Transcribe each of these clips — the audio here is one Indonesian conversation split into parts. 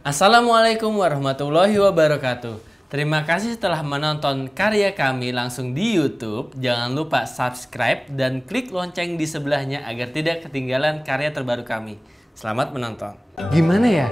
Assalamualaikum warahmatullahi wabarakatuh. Terima kasih telah menonton karya kami langsung di YouTube. Jangan lupa subscribe dan klik lonceng di sebelahnya agar tidak ketinggalan karya terbaru kami. Selamat menonton. Gimana ya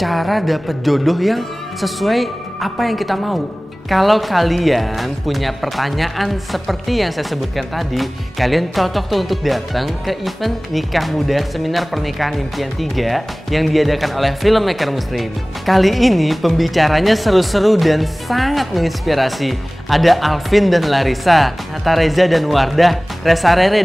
cara dapat jodoh yang sesuai apa yang kita mau? Kalau kalian punya pertanyaan seperti yang saya sebutkan tadi, kalian cocok tuh untuk datang ke event Nikah Muda Seminar Pernikahan Impian 3 yang diadakan oleh Filmmaker Muslim. Kali ini pembicaranya seru-seru dan sangat menginspirasi. Ada Alvin dan Larissa, Nata Reza dan Wardah, Resa Rere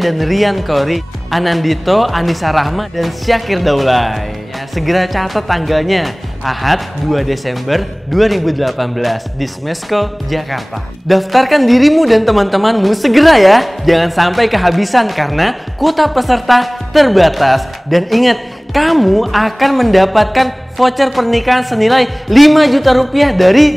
dan Rian Kori, Anandito, Anissa Rahma, dan Syakir Daulay. Ya, segera catat tanggalnya Ahad 2 Desember 2018 di Smesco, Jakarta. Daftarkan dirimu dan teman-temanmu segera ya, jangan sampai kehabisan karena kuota peserta terbatas. Dan ingat, kamu akan mendapatkan voucher pernikahan senilai 5 juta rupiah dari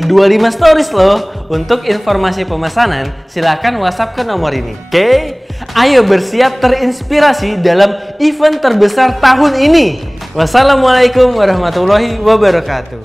25 stories loh. Untuk informasi pemesanan, silakan WhatsApp ke nomor ini. Oke, ayo bersiap terinspirasi dalam event terbesar tahun ini. Wassalamualaikum warahmatullahi wabarakatuh.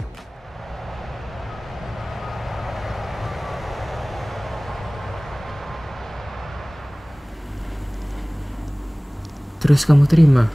Terus kamu terima?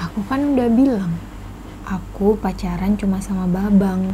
Aku kan udah bilang, aku pacaran cuma sama Babang.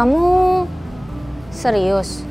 Kamu serius?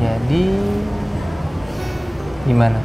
Jadi gimana?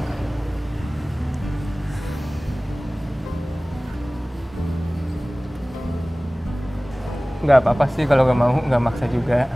Gak apa-apa sih kalau gak mau, gak maksa juga.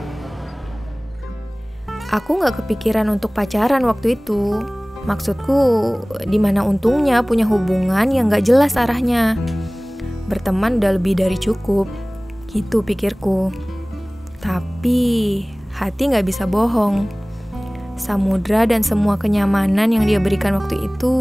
Aku nggak kepikiran untuk pacaran waktu itu. Maksudku, di mana untungnya punya hubungan yang nggak jelas arahnya. Berteman udah lebih dari cukup, gitu pikirku. Tapi hati nggak bisa bohong. Samudra dan semua kenyamanan yang dia berikan waktu itu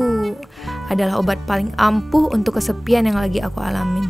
adalah obat paling ampuh untuk kesepian yang lagi aku alamin.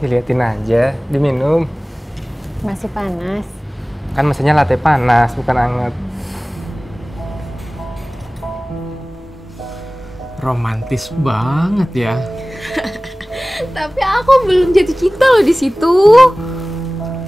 Diliatin aja, diminum. Masih panas. Kan mesinnya latte panas, bukan anget. Romantis banget ya. Tapi aku belum jatuh cinta loh di situ.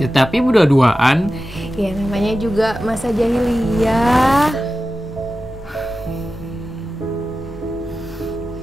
Ya tapi udah duaan. Ya namanya juga masa jahiliyah.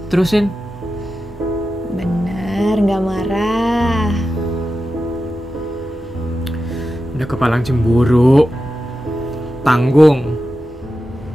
Terusin. Bener, nggak marah. Udah kepalang cemburu. Tanggung.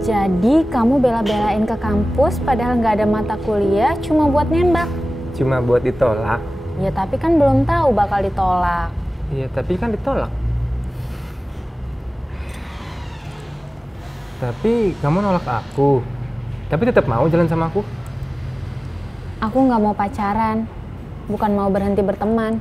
Jadi kamu bela-belain ke kampus padahal nggak ada mata kuliah cuma buat nembak. Cuma buat ditolak. Ya tapi kan belum tahu bakal ditolak. Iya, tapi kan ditolak. Tapi kamu nolak aku. Tapi tetap mau jalan sama aku. Aku nggak mau pacaran, bukan mau berhenti berteman.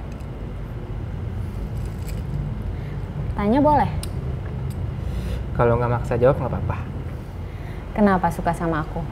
Tanya boleh? Kalau nggak maksa jawab nggak apa-apa. Kenapa suka sama aku?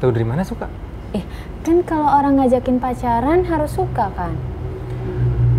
Tahu dari mana suka? Eh, kan kalau orang ngajakin pacaran harus suka kan?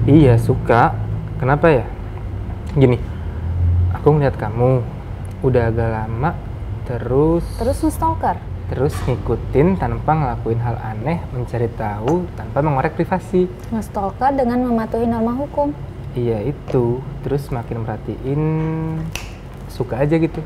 Iya suka. Kenapa ya? Gini, aku ngeliat kamu udah agak lama terus Terus nge-stalker? terus ngikutin tanpa ngelakuin hal aneh, mencari tahu tanpa mengorek privasi. Nge-stalker dengan mematuhi norma hukum. Iya itu, terus makin merhatiin suka aja gitu.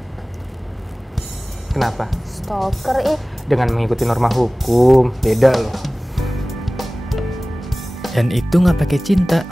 Kenapa? Stalker ih, Dengan mengikuti norma hukum, beda loh. Dan itu nggak pakai cinta.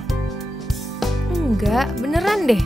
Enggak, beneran deh.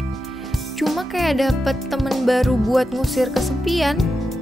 Cuma kayak dapet temen baru buat ngusir kesepian.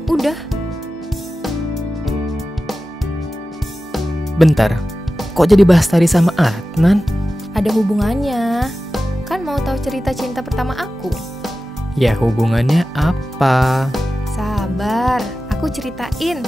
Udah, Bentar, kok jadi bahas tari sama Adnan? ada hubungannya. Kan mau tahu cerita cinta pertama aku? Ya hubungannya apa? Sabar, aku ceritain.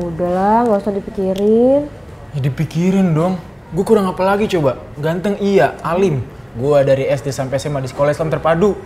Udahlah, nggak usah dipikirin. Ya dipikirin dong. Gue kurang apa lagi coba? Ganteng iya, alim. Gue dari SD sampai SMA di sekolah Islam terpadu.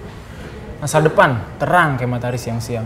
Masa depan terang kayak matahari siang-siang.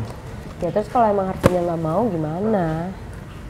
Ya terus kalau emang Harveynya nggak mau gimana?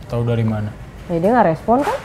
Tahu dari mana? Ya dia nggak respon kan?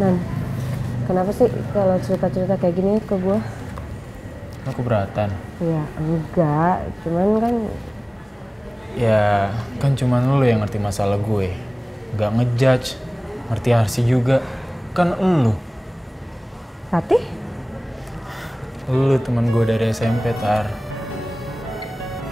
Nan, kenapa sih kalau cerita-cerita kayak gini ke gue? Aku beratan. Ya enggak, cuman kan Ya kan cuman lu yang ngerti masalah gue. Gak ngejudge. Ngerti Arsi juga. Kan lu. Ratih? Lu teman gue dari SMP, Tar.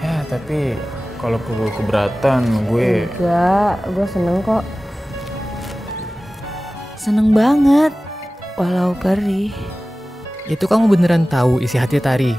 Ya tapi kalau perlu keberatan gue... Enggak, gue seneng kok. Seneng banget, walau perih. Itu kamu beneran tahu isi hati Tari?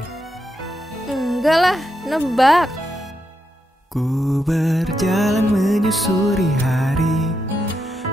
Enggak lah, nebak. Ku berjalan menyusuri hari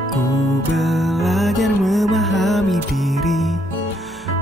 Ku belajar memahami diri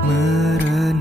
Merenungi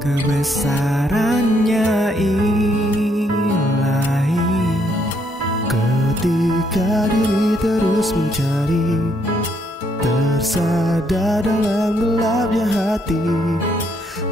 kebesarannya ilahi Ketika diri terus mencari Tersada dalam gelapnya hati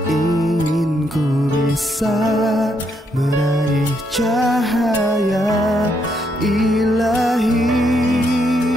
Ingin ku bisa meraih cahaya ilahi.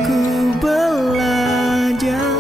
Ku belajar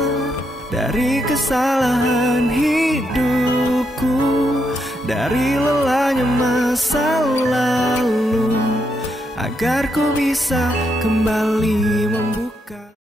dari kesalahan hidupku Dari lelahnya masa lalu Agar ku bisa kembali membuka